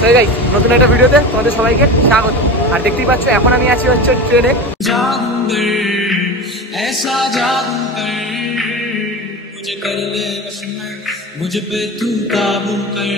তো গাই নতুন একটা ভিডিওতে তোমাদের সবাইকে স্বাগত আর দেখতেই পাচ্ছ এখন আমি আছি হচ্ছে ট্রেনে जादू कर ऐसा जादू कर मुझे कर ले बस मैं मुझ पे तू काबू कर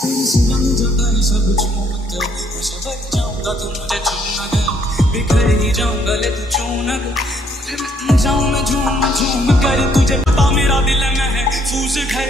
तेरी सुबह मुझे कर सब चूमत मैं समझ जाऊंगा तू मुझे चूना कर बिखर ही जाऊंगा ले तू चूना कर तुझे मैं जाऊं मैं झूम झूम कर तुझे पता मेरा दिल में है फूस घर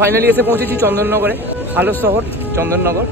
ফাইনালি এসে পৌঁছেছি চন্দননগরে ভালো শহর চন্দননগর।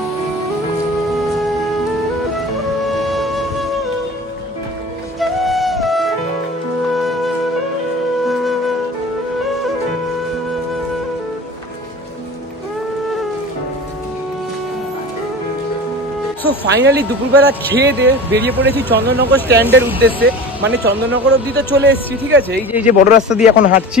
সো ফাইনালি দুপুরবেলা খেয়ে দিয়ে বেরিয়ে পড়েছি চন্দননগর স্ট্যান্ডের উদ্দেশ্যে। মানে চন্দননগর অব্দি তো চলে এসেছি, ঠিক আছে? এই যে এই যে বড় রাস্তা দিয়ে এখন হাঁটছি।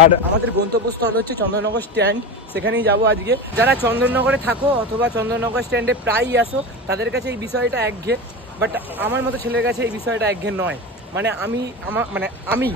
আর আমাদের গন্তব্যস্থল হচ্ছে চন্দননগর স্ট্যান্ড। সেখানেই যাব আজকে। যারা চন্দননগরে থাকো অথবা চন্দননগর স্ট্যান্ডে প্রায়ই আসো, তাদের কাছে এই বিষয়টা একঘে বাট আমার মতো ছেলের কাছে এই বিষয়টা একঘে নয়। মানে আমি আমার মানে আমি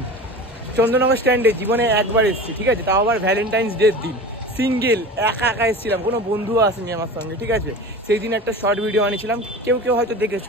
চন্দননগর স্ট্যান্ডে জীবনে একবার এসেছি, ঠিক আছে? তাও আবার ভ্যালেন্টাইন্স ডের দিন। সিঙ্গেল, একা একা এসেছিলাম। কোনো বন্ধুও আসেনি আমার সঙ্গে, ঠিক আছে? সেই দিন একটা শর্ট ভিডিও আনিয়েছিলাম, কেউ কেউ হয়তো দেখেছ।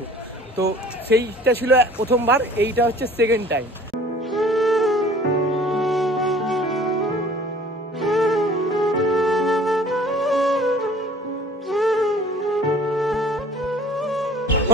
তো সেইটা ছিল প্রথমবার, এইটা হচ্ছে সেকেন্ড টাইম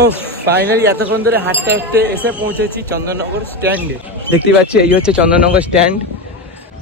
ও ফাইনালি এতক্ষণ ধরে হাঁটতে হাঁটতে এসে পৌঁছেছি চন্দননগর স্ট্যান্ডে দেখতে পাচ্ছি, এই হচ্ছে চন্দননগর স্ট্যান্ড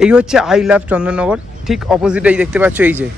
এই হচ্ছে আই লাভ চন্দননগর। ঠিক অপোজিটেই দেখতে পাচ্ছ এই যে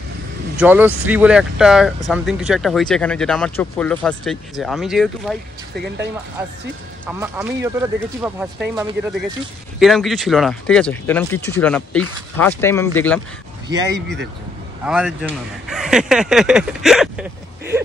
জলশ্রী বলে একটা সামথিং কিছু একটা হয়েছে এখানে যেটা আমার চোখ পড়ল ফার্স্টেই যে আমি যেহেতু ভাই সেকেন্ড টাইম আসছি আমা- যতটা দেখেছি বা ফার্স্ট টাইম আমি যেটা দেখেছি এরকম কিছু ছিল না ঠিক আছে? এরকম কিচ্ছু ছিল না। এই ফার্স্ট টাইম আমি দেখলাম। ভিআইপিদের জন্য আমাদের জন্য না।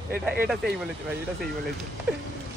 এটা এটা সেই বলেছে ভাই এটা সেই বলেছে।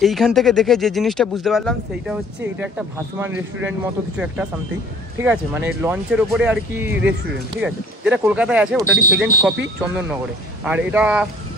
এইখান থেকে দেখে যে জিনিসটা বুঝতে পারলাম সেইটা হচ্ছে এটা একটা ভাসমান রেস্টুরেন্ট মতো কিছু একটা সামথিং ঠিক আছে মানে লঞ্চের ওপরে আর কি রেস্টুরেন্ট ঠিক আছে? যেটা কলকাতায় আছে ওটারই সেকেন্ড কপি চন্দননগরে। আর এটা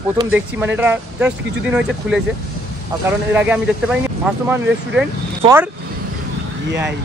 প্রথম দেখছি মানে এটা জাস্ট কিছুদিন হয়েছে খুলেছে। আর কারণ এর আগে আমি দেখতে পাইনি ভাসমান রেস্টুরেন্ট ফর ভিআই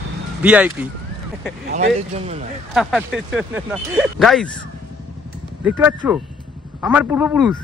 ভিআইপি আমাদের জন্য না। আমাদের জন্য না। গাইস দেখতে পাচ্ছ? আমার পূর্বপুরুষ।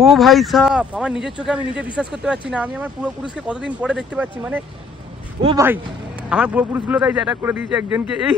ও ভাই সাপ আমার নিজের চোখে আমি নিজে বিশ্বাস করতে পারছি না। আমি আমার পূর্বপুরুষকে কতদিন পরে দেখতে পাচ্ছি মানে ও ভাই আমার পূর্বপুরুষগুলো গাইজ অ্যাটাক করে দিয়েছে একজনকে। এই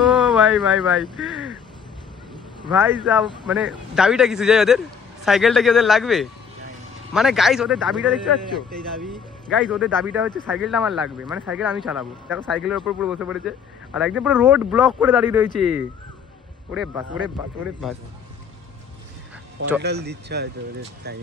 ও ভাই ভাই ভাই। ভাই সাপ মানে দাবিটা কিছু যায় ওদের? সাইকেলটা কি ওদের লাগবে? মানে গাইস ওদের দাবিটা দেখতে পাচ্ছ? গাইস ওদের দাবিটা হচ্ছে সাইকেলটা আমার লাগবে। মানে সাইকেল আমি চালাবো। দেখো সাইকেলের উপর পুরো বসে পড়েছে। আর একদম পুরো রোড ব্লক করে দাঁড়িয়ে রয়েছে। ওরে বাস ওরে বাস ওরে বাস দিচ্ছে হয়তো ওদের তাই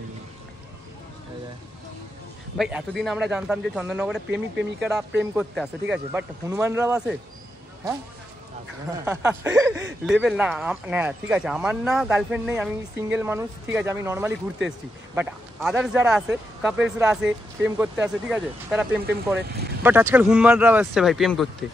ভাই এতদিন আমরা জানতাম যে চন্দননগরে প্রেমিক প্রেমিকারা প্রেম করতে আসে ঠিক আছে? বাট হনুমানরাও আসে? হ্যাঁ? লেভেল না হ্যাঁ ঠিক আছে আমার না গার্লফ্রেন্ড নেই আমি সিঙ্গেল মানুষ ঠিক আছে আমি নর্মালি ঘুরতে এসেছি। বাট আদার্স যারা আসে কাপেলসরা আসে প্রেম করতে আসে ঠিক আছে তারা প্রেম প্রেম করে। বাট আজকাল হনুমানরাও আসছে ভাই প্রেম করতে।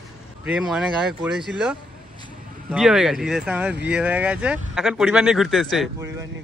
প্রেম অনেক আগে করেছিল। বিয়ে হয়ে গেছে। রিলেশন বিয়ে হয়ে গেছে। এখন পরিবার নিয়ে ঘুরতে এসছে। পরিবার নিয়ে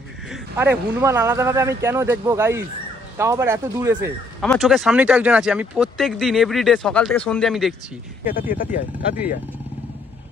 আরে হনুমান আলাদাভাবে আমি কেন দেখব গাইস তাও আবার এত দূর এসে? আমার চোখের সামনেই তো একজন আছে আমি প্রত্যেক দিন এভরিডে সকাল থেকে সন্ধ্যে আমি দেখছি। তাড়াতাড়ি তাড়াতাড়ি আয় তাড়াতাড়ি আয়।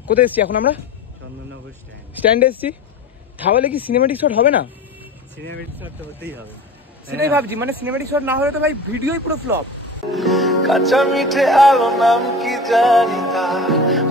কোথায় এসছি এখন আমরা? চন্দননগর স্ট্যান্ড স্ট্যান্ডে এসছি। তাহলে কি সিনেমেটিক শট হবে না? সিনেমেটিক শট তো হতেই হবে। সেটাই ভাবছি মানে সিনেমেটিক শট না হলে তো ভাই ভিডিওই পুরো ফ্লপ কাঁচা মিঠে আলো নাম কি জানি তা?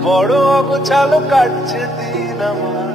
বড় অগোছালো কাটছে দিন আমার।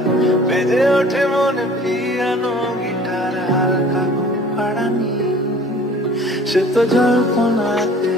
বেজে ওঠে মনে পিয়ানো গিটার। সে তো জল্পনাতে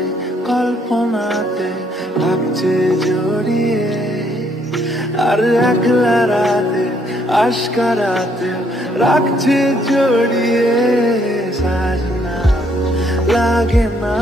কল্পনাতে ভাবছে জড়িয়ে আর একলা রাতে আশকারাতে রাখছে জড়িয়ে সাজনা লাগে না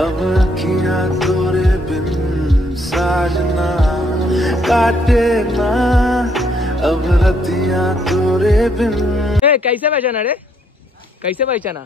अब अखियां तोरे बिन साजना काटे ना अब रतियां तोरे बिन ए कैसे पहचाना रे कैसे पहचाना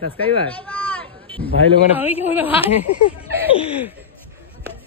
सब्सक्राइबर भाई लोगों ने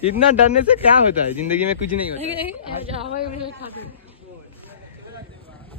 इतना डरने से क्या होता है? ज़िंदगी में कुछ नहीं होता।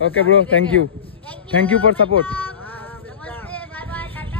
Okay bro thank you thank you for support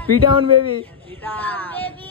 पीटा डाउन बेबी बेबी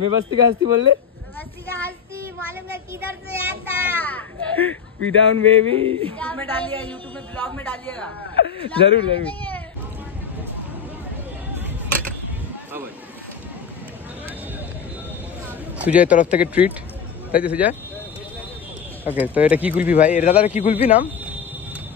मैं बस्ती का हस्ती बोल ले। मस्ती का हस्ती मालूम है किधर से आता पी डाउन बेबी में डालिए यूट्यूब में ब्लॉग में डालिएगा। ज़रूर ज़रूर। সুজয়ের তরফ থেকে ট্রিট তাই তো সুজয়? ওকে তো এটা কি কুলপি ভাই? এর দাদার কি কুলপি নাম?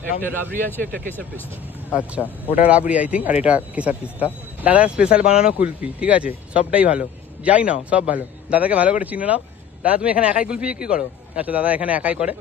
একটা রাবড়ি আছে একটা কেসার পেস্তা। আচ্ছা ওটা রাবড়ি আই থিঙ্ক আর এটা কেসার পিস্তা। দাদার স্পেশাল বানানো কুলপি ঠিক আছে? সবটাই ভালো। যাই নাও সব ভালো। দাদাকে ভালো করে চিনে নাও। দাদা তুমি এখানে একাই কুলপি কি করো? আচ্ছা দাদা এখানে একাই করে।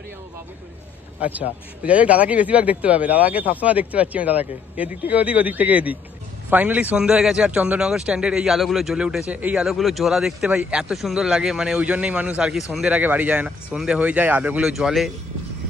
আচ্ছা তো যাই হোক দাদাকে বেশিরভাগ দেখতে পাবে। দাদাকে সবসময় দেখতে পাচ্ছি আমি দাদাকে। এদিক থেকে ওদিক ওদিক থেকে এদিক। ফাইনালি সন্ধ্যা হয়ে গেছে আর চন্দ্রনগর স্ট্যান্ডের এই আলোগুলো জ্বলে উঠেছে। এই আলোগুলো জ্বলা দেখতে ভাই এত সুন্দর লাগে মানে ওই জন্যই মানুষ আর কি সন্ধ্যের আগে বাড়ি যায় না। সন্ধে হয়ে যায়, আলোগুলো জলে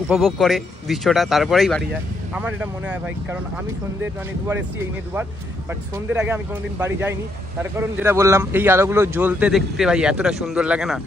উপভোগ করে দৃশ্যটা, তারপরেই বাড়ি যায়। আমার এটা মনে হয় ভাই, কারণ আমি সন্ধ্যে মানে দুবার এসেছি, এই নিয়ে দুবার বাট সন্ধ্যের আগে আমি কোনোদিন বাড়ি যাইনি। তার কারণ যেটা বললাম, এই আলোগুলো জ্বলতে দেখতে ভাই এতটা সুন্দর লাগে না।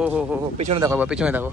ও হো হো হো, পেছনে দেখো বা পেছনে দেখো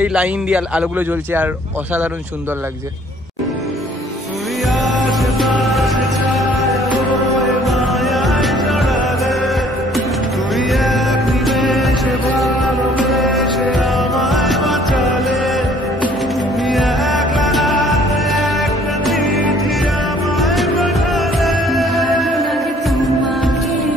এই লাইন দিয়ে আলোগুলো জ্বলছে আর অসাধারণ সুন্দর লাগছে।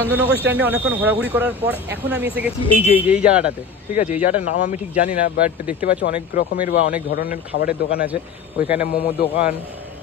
তো চন্দ্রনগর স্ট্যান্ডে অনেকক্ষণ ঘোরাঘুরি করার পর এখন আমি এসে গেছি এই যে এই যে এই জায়গাটাতে। ঠিক আছে? এই জায়গাটার নাম আমি ঠিক জানি না বাট দেখতে পাচ্ছি অনেক রকমের বা অনেক ধরনের খাবারের দোকান আছে। ওইখানে মোমোর দোকান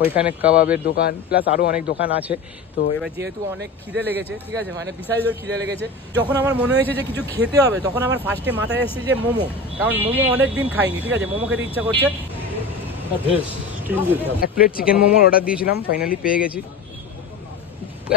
ওইখানে কাবাবের দোকান প্লাস আরও অনেক দোকান আছে। তো এবার যেহেতু অনেক খিদে লেগেছে ঠিক আছে? মানে বিশাল জোর খিদে লেগেছে। যখন আমার মনে হয়েছে যে কিছু খেতে হবে তখন আমার ফার্স্টে মাথায় এসেছে যে মোমো। কারণ মোমো অনেক দিন খাইনি ঠিক আছে? মোমো খেতে ইচ্ছা করছে। এক প্লেট চিকেন মোমোর অর্ডার দিয়েছিলাম ফাইনালি পেয়ে গেছি।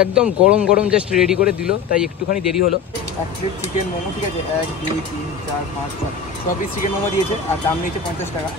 একদম গরম গরম জাস্ট রেডি করে দিল, তাই একটুখানি দেরি হলো। এক প্লেট চিকেন মোমো, ঠিক আছে? এক, দুই, তিন, চার, পাঁচ, ছয়। ছ পিস চিকেন মোমো দিয়েছে, আর দাম নিয়েছে পঞ্চাশ টাকা।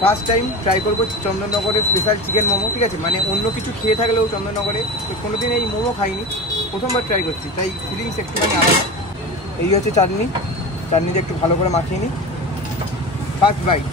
ফার্স্ট টাইম ট্রাই করব চন্দননগরের স্পেশাল চিকেন মোমো, ঠিক আছে? মানে অন্য কিছু খেয়ে থাকলেও চন্দননগরে কোনোদিন এই মোমো খাইনি। প্রথমবার ট্রাই করছি, তাই ফিলিংস একটুখানি আলাদা। এই হচ্ছে চাটনি। চাটনি দিয়ে একটু ভালো করে মাখিয়ে নিই ফার্স্ট বাইট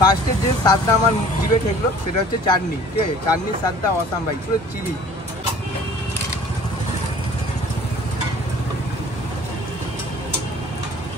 ফার্স্টের যে স্বাদটা আমার জিভে ঠেকলো, সেটা হচ্ছে চাটনি, ঠিক আছে? চাটনির স্বাদটা অসাম ভাই, পুরো চিলি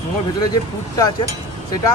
মোমোর ভেতরে যে পুরটা আছে, সেটা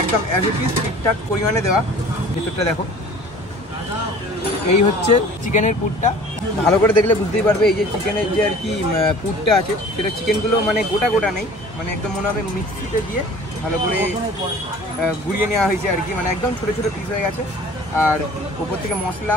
একদম অ্যাসিটিস ঠিকঠাক পরিমাণে দেওয়া। ভেতরটা দেখো। এই হচ্ছে চিকেনের পুরটা। ভালো করে দেখলে বুঝতেই পারবে, এই যে চিকেনের যে আর কি পুরটা আছে, সেটা চিকেনগুলো মানে গোটা গোটা নেই মানে একদম মনে হবে মিক্সিতে দিয়ে ভালো করে গুঁড়িয়ে নেওয়া হয়েছে আর কি। মানে একদম ছোটো ছোটো পিস হয়ে গেছে। আর উপর থেকে মশলা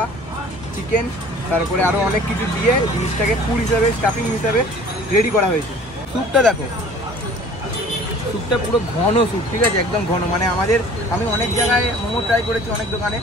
চিকেন তারপরে আরও অনেক কিছু দিয়ে জিনিসটাকে ফুল হিসাবে স্টাফিং হিসাবে রেডি করা হয়েছে। স্যুপটা দেখো। স্যুপটা পুরো ঘন স্যুপ ঠিক আছে? একদম ঘন। মানে আমাদের, আমি অনেক জায়গায় মোমো ট্রাই করেছি, অনেক দোকানে।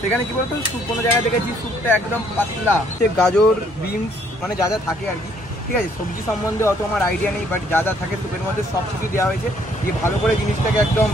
সেখানে কি বলতো? স্যুপ কোনো জায়গায় দেখেছি স্যুপটা একদম পাতলা। সে গাজর বিনস মানে যা যা থাকে আর কি। ঠিক আছে, সবজি সম্বন্ধে অত আমার আইডিয়া নেই বাট যা যা থাকে সুপের মধ্যে সব কিছু দেওয়া হয়েছে। দিয়ে ভালো করে জিনিসটাকে একদম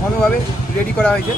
ঘনভাবে রেডি করা হয়েছে।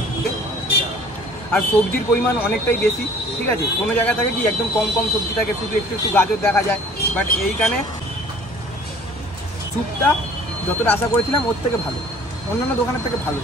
আর সবজির পরিমাণ অনেকটাই বেশি, ঠিক আছে? কোনো জায়গায় থাকে কি একদম কম কম সবজি থাকে, শুধু একটু একটু গাজর দেখা যায়। বাট এইখানে স্যুপটা যতটা আশা করেছিলাম, ওর থেকে ভালো। অন্যান্য দোকানের থেকে ভালো।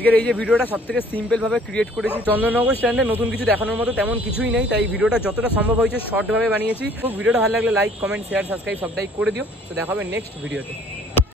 আজকের এই যে ভিডিওটা সব থেকে সিম্পল ভাবে ক্রিয়েট করেছি, চন্দ্রনগর স্ট্যান্ডে নতুন কিছু দেখানোর মতো তেমন কিছুই নেই, তাই ভিডিওটা যতটা সম্ভব হয়েছে শর্ট ভাবে বানিয়েছি। তো ভিডিওটা ভালো লাগলে লাইক কমেন্ট শেয়ার সাবস্ক্রাইব সবটাই করে দিও। তো দেখাবে নেক্সট ভিডিওতে